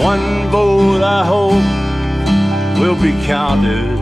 One vote I hope will be counted.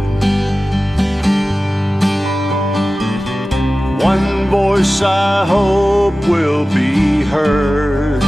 One voice I hope will be heard.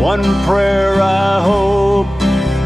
One prayer I hope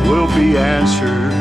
will be answered.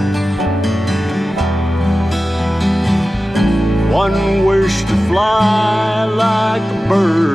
One wish to fly like a bird.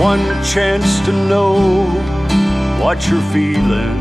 One chance to know what you're feeling.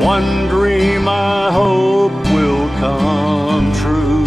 One dream I hope will come true.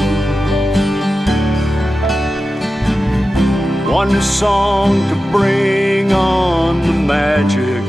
One song to bring on the magic.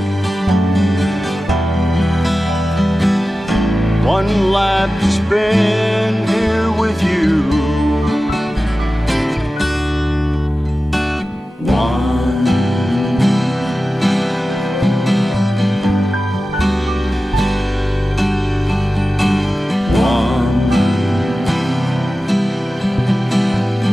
One life to spend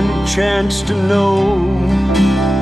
one chance to know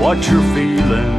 what you're feeling.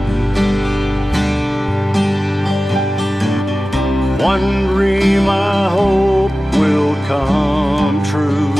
One dream I hope will come true.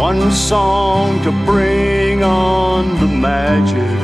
One song to bring on the magic.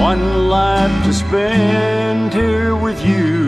One life to spend here with you.